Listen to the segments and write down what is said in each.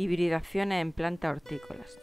Hibridaciones en plantas hortícolas.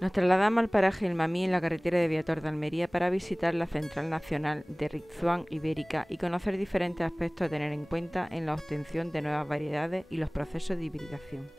Nos trasladamos al paraje El Mamí en la carretera de Viator de Almería para visitar la Central Nacional de Rixuan Ibérica y conocer diferentes aspectos a tener en cuenta en la obtención de nuevas variedades y los procesos de hibridación.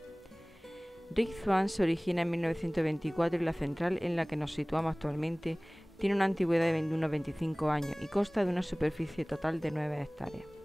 Rixuan se origina en 1924 y la central en la que nos situamos actualmente tiene una antigüedad de unos 25 años y consta de una superficie total de 9 hectáreas.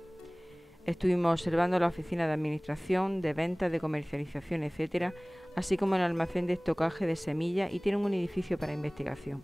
Estuvimos observando la oficina de administración, de ventas, de comercialización, etc., así como el almacén de estocaje de semillas y tienen un edificio para investigación.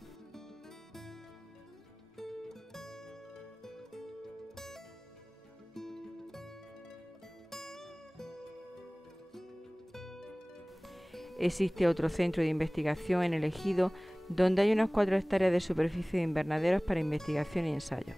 Existe otro centro de investigación en el ejido donde hay unas 4 hectáreas de superficie de invernaderos para investigación y ensayo.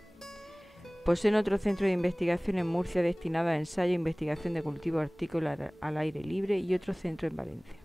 Poseen otro centro de investigación en Murcia destinado a ensayo e investigación de cultivo hortícola al aire libre y otro centro en Valencia.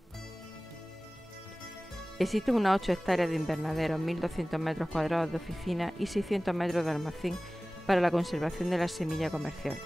Existen unas 8 hectáreas de invernaderos, 1.200 metros cuadrados de oficina y 600 metros de almacén para la conservación de la semilla comercial.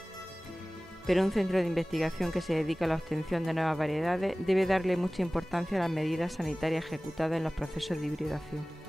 Pero un centro de investigación que se dedica a la obtención de nuevas variedades debe darle mucha importancia a las medidas sanitarias ejecutadas en los procesos de hibridación.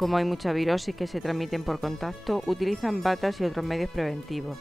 Como hay mucha virosis que se transmiten por contacto, utilizan batas y otros medios preventivos.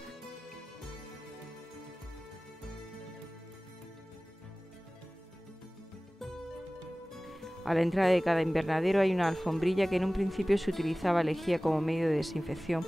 A la entrada de cada invernadero hay una alfombrilla que en un principio se utilizaba lejía como medio de desinfección,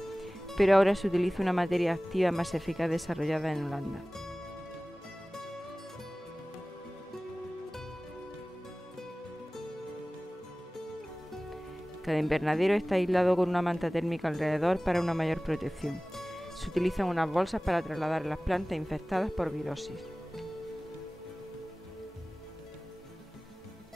pero ahora se utiliza una materia activa más eficaz desarrollada en Holanda. Cada invernadero está aislado con una manta térmica alrededor para una mayor protección. Se utilizan unas bolsas para trasladar las plantas infectadas por virosis.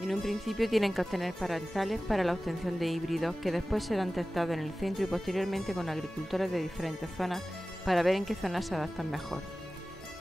En un principio tienen que obtener parentales para la obtención de híbridos que después serán testados en el centro y posteriormente con agricultores de diferentes zonas para ver en qué zonas se adaptan mejor.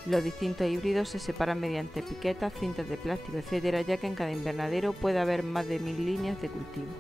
Los distintos híbridos se separan mediante piquetas, cintas de plástico, etcétera, ya que en cada invernadero puede haber más de mil líneas de cultivo.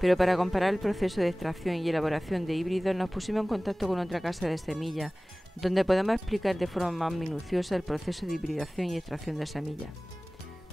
Pero para comparar el proceso de extracción y elaboración de híbridos nos pusimos en contacto con otra casa de semillas, donde podemos explicar de forma más minuciosa el proceso de hibridación y extracción de semillas.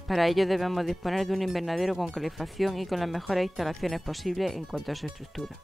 Para ello debemos disponer de un invernadero con calefacción y con las mejores instalaciones posibles en cuanto a su estructura.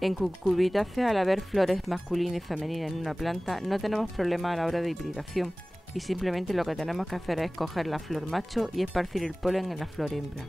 En cucurbitáceas, al haber flores masculinas y femeninas en una planta, no tenemos problema a la hora de hibridación y simplemente lo que tenemos que hacer es coger la flor macho y esparcir el polen en la flor hembra.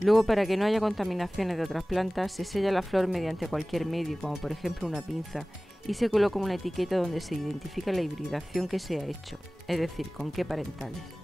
Luego, para que no haya contaminaciones de otras plantas, se sella la flor mediante cualquier medio, como por ejemplo una pinza, y se coloca una etiqueta donde se identifica la hibridación que se ha hecho, es decir, con qué parentales.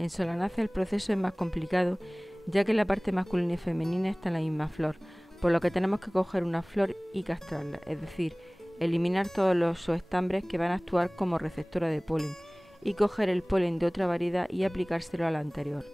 En Solanace el proceso es más complicado, ya que la parte masculina y femenina está en la misma flor, por lo que tenemos que coger una flor y castrarla, es decir, eliminar todos los estambres que van a actuar como receptora de polen, y coger el polen de otra variedad y aplicárselo a la anterior.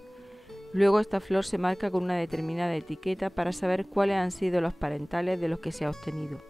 Luego esta flor se marca con una determinada etiqueta para saber cuáles han sido los parentales de los que se ha obtenido.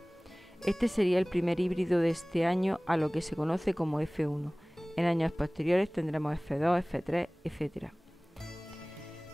Este sería el primer híbrido de este año a lo que se conoce como F1 en años posteriores tendremos F2, F3, etc.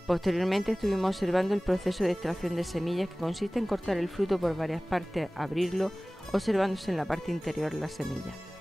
Posteriormente estuvimos observando el proceso de extracción de semillas que consiste en cortar el fruto por varias partes, abrirlo, observándose en la parte interior la semilla.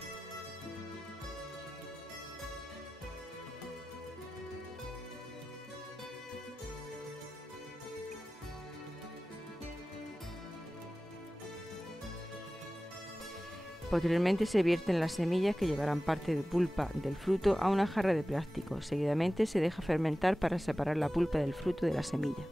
Posteriormente se vierten las semillas que llevarán parte de pulpa del fruto a una jarra de plástico. Seguidamente se deja fermentar para separar la pulpa del fruto de la semilla.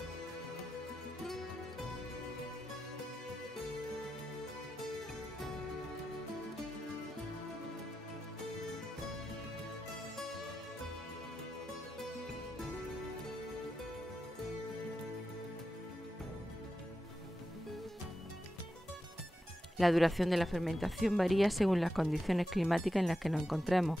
La duración de la fermentación varía según las condiciones climáticas en las que nos encontremos.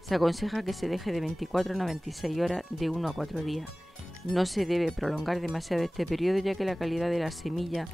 Se aconseja que se deje de 24 a 96 horas de 1 a 4 días. No se debe prolongar demasiado este periodo ya que la calidad de la semilla,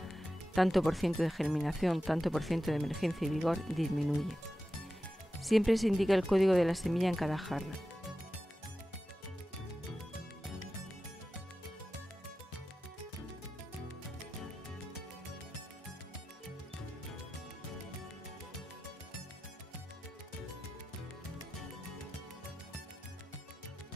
tanto por ciento de germinación, tanto por ciento de emergencia y vigor, disminuye. Siempre se indica el código de la semilla en cada jarra.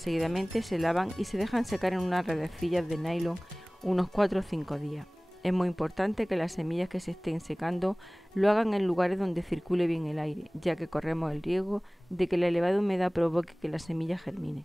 Seguidamente se lavan y se dejan secar en unas redecillas de nylon unos 4 o 5 días. Es muy importante que las semillas que se estén secando lo hagan en lugares donde circule bien el aire, ya que corremos el riesgo de que la elevada humedad provoque que la semilla germine.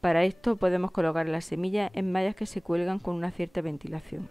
Para esto podemos colocar las semillas en mallas que se cuelgan con una cierta ventilación.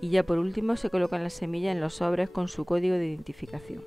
Y ya por último se colocan las semillas en los sobres con su código de identificación.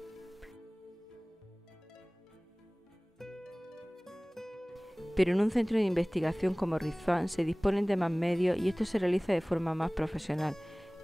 Pero en un centro de investigación como Rizwan se disponen de más medios y esto se realiza de forma más profesional,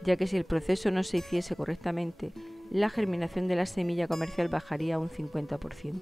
ya que si el proceso no se hiciese correctamente, la germinación de la semilla comercial bajaría un 50%.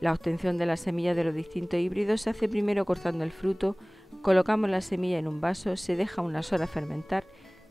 La obtención de las semillas de los distintos híbridos se hace primero cortando el fruto, colocamos la semilla en un vaso, se deja unas horas fermentar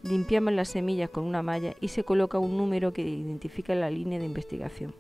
Limpiamos las semillas con una malla y se coloca un número que identifica la línea de investigación.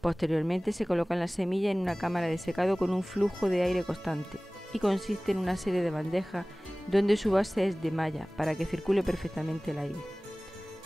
Posteriormente se colocan las semillas en una cámara de secado con un flujo de aire constante y consiste en una serie de bandejas donde su base es de malla para que circule perfectamente el aire.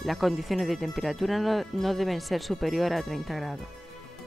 Las condiciones de temperatura no, deben ser superiores a 30 grados.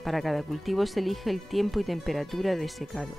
Para cada cultivo se elige el tiempo y temperatura de secado.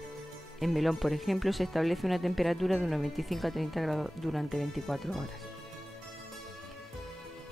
En melón, por ejemplo, se establece una temperatura de unos 25 a 30 grados durante 24 horas.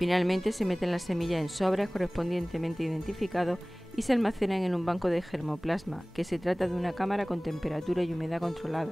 Finalmente se meten las semillas en sobres correspondientemente identificados y se almacenan en un banco de germoplasma, que se trata de una cámara con temperatura y humedad controlada,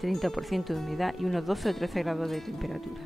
30% de humedad y unos 12 o 13 grados de temperatura.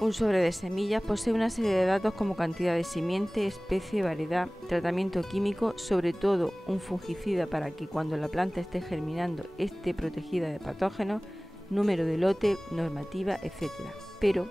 Un sobre de semillas posee una serie de datos como cantidad de simiente, especie, variedad, tratamiento químico, sobre todo un fungicida para que cuando la planta esté germinando esté protegida de patógenos, número de lote, normativa, etc. Pero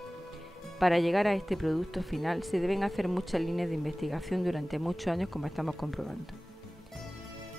para llegar a este producto final se deben hacer muchas líneas de investigación durante muchos años como estamos comprobando.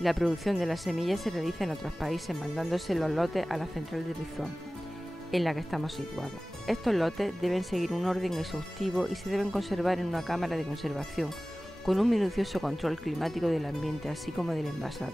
La producción de las semillas se realiza en otros países mandándose los lotes a la central de Rizón, en la que estamos situados. Estos lotes deben seguir un orden exhaustivo y se deben conservar en una cámara de conservación con un minucioso control climático del ambiente así como del envasado.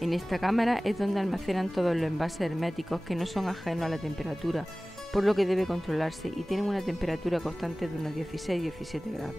En esta cámara es donde almacenan todos los envases herméticos que no son ajenos a la temperatura, por lo que debe controlarse y tienen una temperatura constante de unos 16-17 grados.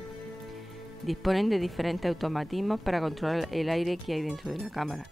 Disponen de diferentes automatismos para controlar el aire que hay dentro de la cámara.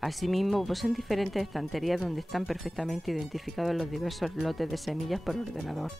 Asimismo, poseen diferentes estanterías donde están perfectamente identificados los diversos lotes de semillas por ordenador.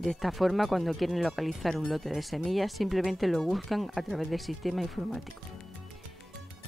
De esta forma, cuando quieren localizar un lote de semillas, simplemente lo buscan a través del sistema informático.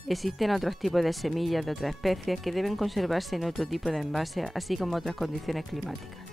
Existen otros tipos de semillas de otras especies que deben conservarse en otro tipo de envase, así como otras condiciones climáticas.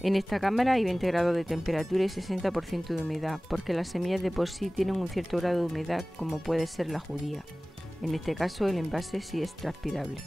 En esta cámara hay 20 grados de temperatura y 60% de humedad, porque las semillas de por sí tienen un cierto grado de humedad como puede ser la judía. En este caso el envase sí es transpirable.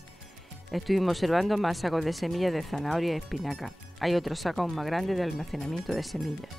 Estuvimos observando más sacos de semillas de zanahoria y espinaca. Hay otros sacos más grandes de almacenamiento de semillas.